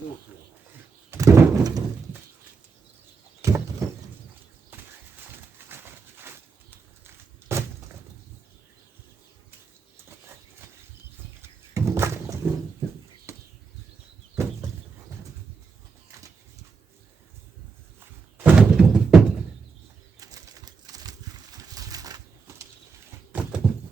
Ale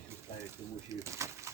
to musi.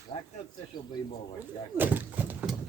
Jak to chcesz obejmować? Jak?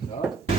Co?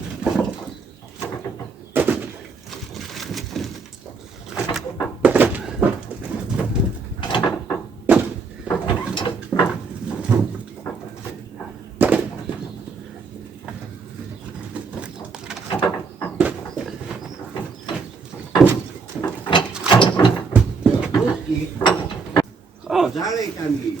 O, Dalej tam idź.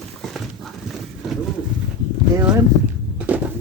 Byłem.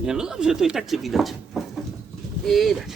nie no dobrze, to i tak cię widać. Widać.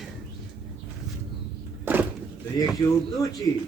To niech się obróci.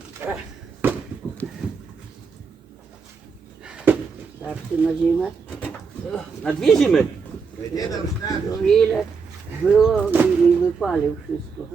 Starczy na zimę. Na dwie zimy. To nie dał No ile było i, i wypalił wszystko.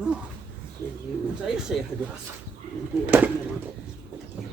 Te zimy. Trzeba jeszcze jechać do lasu.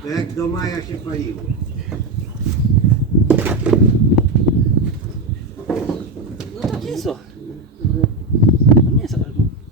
To jak do maja się paliło. No tak jest. No nie jest, ale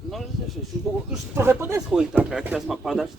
no już, już, już, już trochę podeschło i tak, jak teraz ma padać.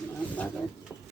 Ma padać.